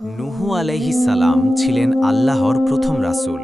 নুহু সালাম ছিলেন আল্লাহর প্রথম রাসূল,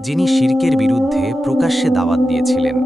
যিনি শিরকের বিরুদ্ধে প্রকাশ্যে দাওয়াত দিয়েছিলেন।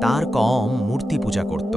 তার কম মূর্তি পূজা করত।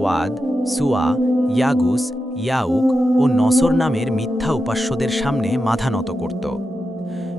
ওয়াদ, সুয়া, ইয়াগুস, ইয়াউক ও নসর নামের মিথ্যা উপাস্যদের সামনে মাথা নত করত।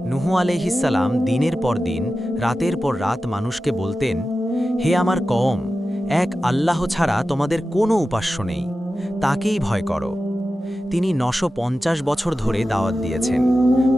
নুহু সালাম দিনের পর দিন, রাতের পর রাত মানুষকে বলতেন, হে আমার কম এক আল্লাহ ছাড়া তোমাদের কোনো উপাস্য নেই। তাকেই ভয় করো। তিনি নশো বছর ধরে দাওয়াত দিয়েছেন।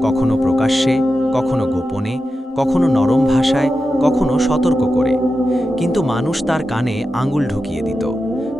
কখনো প্রকাশ্যে, কখনো গোপনে, কখনো নরম ভাষায়, কখনো সতর্ক করে। কিন্তু মানুষ তার কানে আঙুল ঢুকিয়ে দিত,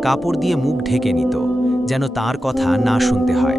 কাপড় দিয়ে মুখ ঢেকে নিত, যেন তার কথা না শুনতে হয়।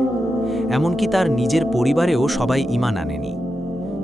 এমনকি তার নিজের পরিবারেও সবাই ইমান আনেনি।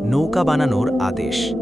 নৌকা বানানোর আদেশ।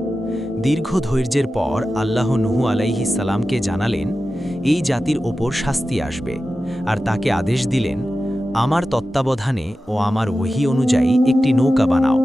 দীর্ঘ ধৈর্যের পর আল্লাহ নুহু আলাইহিস সালামকে জানালেন, এই জাতির ওপর শাস্তি আসবে। আর তাকে আদেশ দিলেন আমার তত্ত্বাবধানে ও আমার ওহি অনুযায়ী একটি নৌকা বানাও।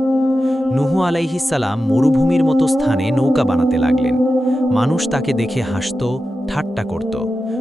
নুহু আলাইহিসাল্লাম মরুভূমির মতো স্থানে নৌকা বানাতে লাগলেন। মানুষ তাকে দেখে হাসত, ঠাট্টা করত।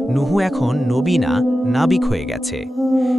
নুহু এখন নবী না, নাবিক হয়ে গেছে।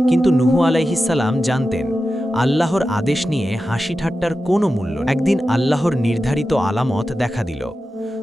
কিন্তু নুহু আলাইহিসাল্লাম জানতেন, আল্লাহর আদেশ নিয়ে হাসি ঠাট্টার কোনো মূল্য একদিন আল্লাহর নির্ধারিত আলামত দেখা দিল।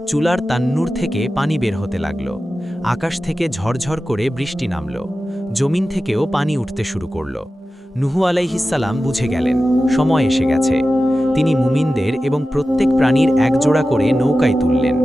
চুলার তান্নুর থেকে পানি বের হতে লাগল। আকাশ থেকে ঝরঝর করে বৃষ্টি নামল। জমিন থেকেও পানি উঠতে শুরু করল। নুহু আলাইহিসাল্লাম বুঝে গেলেন, সময় এসে গেছে। তিনি মুমিনদের এবং প্রত্যেক প্রাণীর একজোড়া করে নৌকায় তুললেন।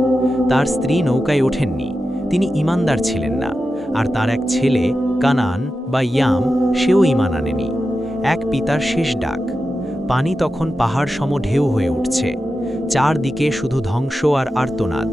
তার স্ত্রী নৌকায় ওঠেননি, তিনি ইমানদার ছিলেন না, আর তার এক ছেলে, কানান বা ইয়াম, সেও ইমান আনেনি। এক পিতার শেষ ডাক। পানি তখন পাহাড় সম ঢেউ হয়ে উঠছে। চারদিকে শুধু ধ্বংস আর আর্তনাদ।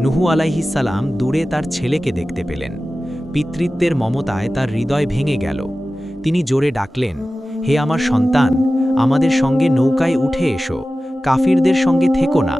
নুহু আলাইহিসাল্লাম দূরে তার ছেলেকে দেখতে পেলেন। পিতৃত্বের মমতায় তার হৃদয় ভেঙে গেল। তিনি জোরে ডাকলেন, হে আমার সন্তান, আমাদের সঙ্গে নৌকায় উঠে এসো, কাফিরদের সঙ্গে থেকো না।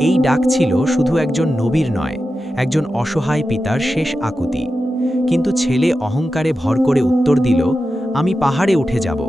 এই ডাক ছিল শুধু একজন নবীর নয়, একজন অসহায় পিতার শেষ আকুতি। কিন্তু ছেলে অহংকারে ভর করে উত্তর দিল, আমি পাহাড়ে উঠে যাব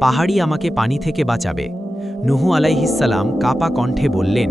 পাহাড়ি আমাকে পানি থেকে বাঁচাবে। নুহু আলাইহিসাল্লাম কাপা কণ্ঠে বললেন,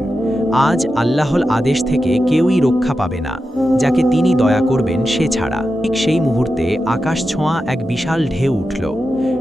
আজ আল্লাহর আদেশ থেকে কেউই রক্ষা পাবে না। যাকে তিনি দয়া করবেন, সে ছাড়া। ঠিক সেই মুহূর্তে আকাশ ছোঁয়া এক বিশাল ঢেউ উঠল।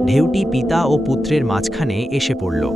ঢেউটি পিতা ও পুত্রের মাঝখানে এসে পড়ল।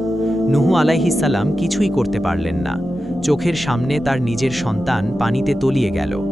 নুহু আলাইহিসাল্লাম কিছুই করতে পারলেন না। চোখের সামনে তার নিজের সন্তান পানিতে তলিয়ে গেল।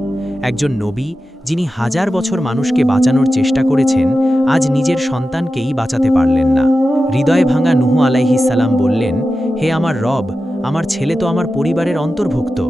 একজন নবী, যিনি হাজার বছর মানুষকে বাঁচানোর চেষ্টা করেছেন, আজ নিজের সন্তানকেই বাঁচাতে পারলেন না। হৃদয় ভাঙা নুহু আলাইহিসাল্লাম বললেন, হে আমার রব, আমার ছেলে তো আমার পরিবারের অন্তর্ভুক্ত।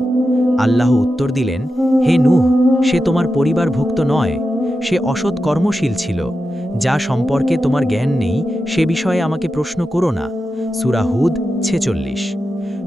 আল্লাহ উত্তর দিলেন, হে নুহ, সে তোমার পরিবারভুক্ত নয়, সে অসৎ কর্মশীল ছিল। যা সম্পর্কে তোমার জ্ঞান নেই, সে বিষয়ে আমাকে প্রশ্ন করো না। সুরাহুদ ছেচল্লিশ।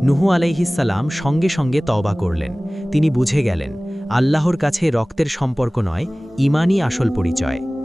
নুহু আলাইহিসাল্লাম সঙ্গে সঙ্গে তওবা করলেন। তিনি বুঝে গেলেন, আল্লাহর কাছে রক্তের সম্পর্ক নয়, ইমানই আসল পরিচয়।